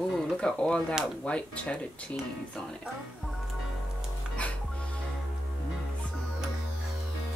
Ooh, look at all that white cheddar cheese on it.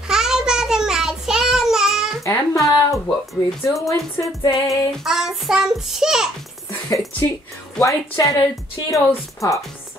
Hi, brother, my channel. Emma, what we doing today? On some chips. che white cheddar Cheetos Puffs.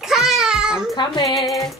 Come. I'm coming.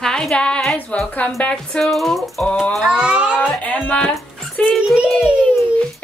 Hi guys, welcome back to All Emma TV.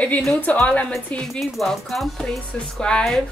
If you're new to All Emma TV, welcome. Please subscribe.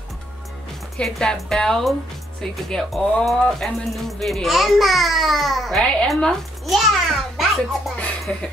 Hit that bell so you can get all Emma new videos. Emma. Right, Emma? Yeah, right, So, Emma.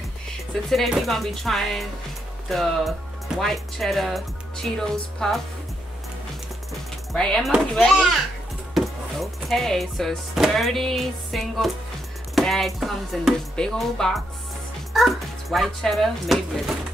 so today we're gonna be trying the white cheddar Cheetos puff. Right, Emma? You ready? Yeah. Okay, so it's 30 single bag comes in this big old box. Oh, It's white cheddar made with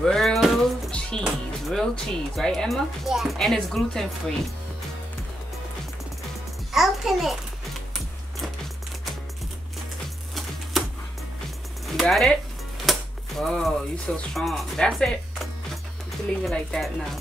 real cheese, real cheese, right, Emma? yeah. And it's gluten free. Open it. You got it? Oh, you're so strong. That's it. You can leave it like that now.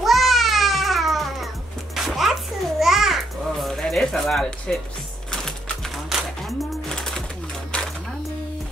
Wow. That's a lot. Oh, that is a lot of chips. One for Emma. and one for Mommy.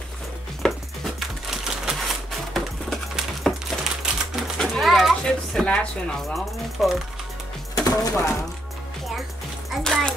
You got chips to last you in a long for, for a while. Yeah. Let's buy it.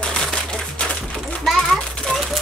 Let's, let's buy us, baby.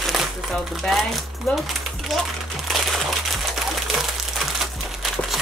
So this is out the bag. Look. Yeah.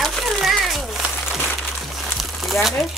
Open mine. You got it?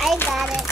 I got it.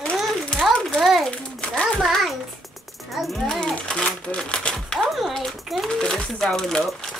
Mmm, so good. No mine. So Mm, good. smell good. Oh my goodness. So this is how it look.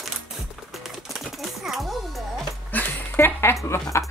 Emma.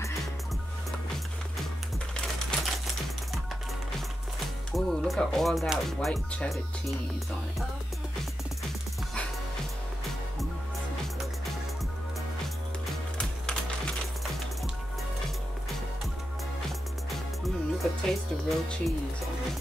Ooh, look at all that white cheddar cheese on it. Mm, so good. Mm, you could taste the real cheese on it.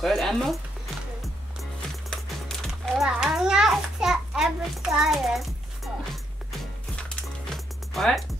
Good, Emma? Well, I'm not sure ever started. What?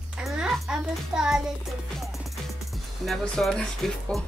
I'm not before. Never saw this before.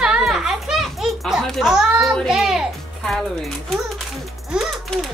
I, can't eat the all 140 day. calories. Mm, mm, mm.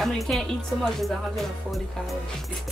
I mean, you can't eat so much. It's 140 calories.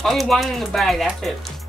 Only one in the bag. That's it.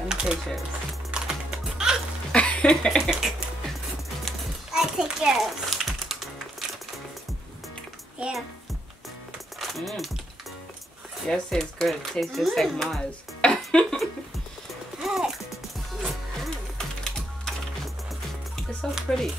Let me yours. I take yours. Yeah. mm. Yes, tastes good. It tastes just like Mm. mine. Hey. it's so pretty.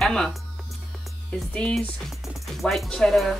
Emma, is these white cheddar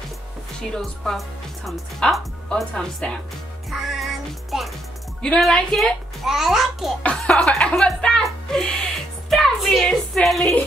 Cheetos puff thumbs up or thumbs down? Calm down. You don't like it? I like it. Oh, Emma, stop! Stop being silly.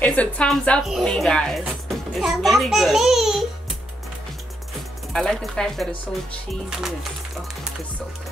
It's a thumbs up for me, guys. It's Come really good. I like the fact that it's so cheesy oh, it's so good.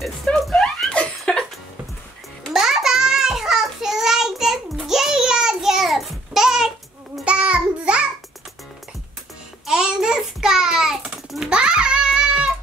It's so good. Bye.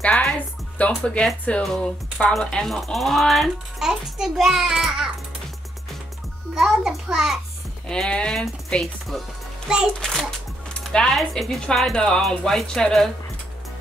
guys, don't forget to follow Emma on Instagram. Go to plus. and Facebook. Facebook. Guys, if you tried the um, white cheddar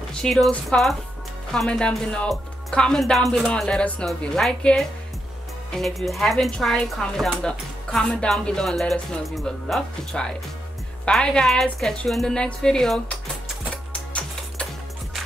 Cheetos puff, comment down below. Comment down below and let us know if you like it. And if you haven't tried, comment down the comment down below and let us know if you would love to try it. Bye guys, catch you in the next video.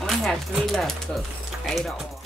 I have three left, so I ate all.